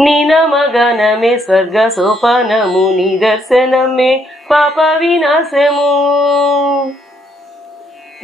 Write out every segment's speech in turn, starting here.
నీ నమగనమే స్వర్గ సోపానము నిదర్శనమే పాప వినాశము.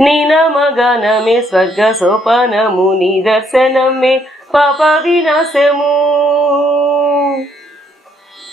నీ నమగనమే స్వర్గ సోపానము నిదర్శనమే పాప వినాశము.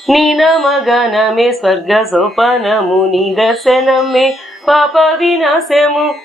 నీ నమగనమే స్వర్గ సోపానము నిదర్శనమే పాప వినాశము.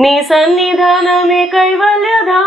నీ సన్నిధానమే కైవల్యధామము.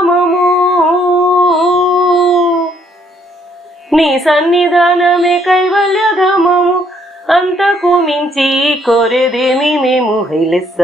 నీ సన్నిధానమే కైవల్యధామము. అంతకు మించి కోరేదేమి మేము. హైలెస్స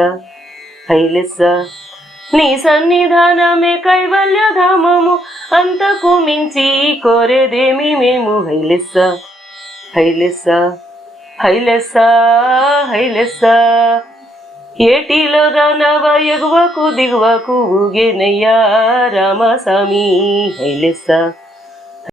హైలెస్స. నీ సన్నిధానమే కైవల్యధామము. అంతకు మించి కోరేదేమి మేము. హైలెస్స హైలెస్స హైలెస్స హైలెస్స. ఏటిలో రానవ ఎగువకు దిగువకు ఊగేనయ్యా రామస్వామి. హైలెస్స.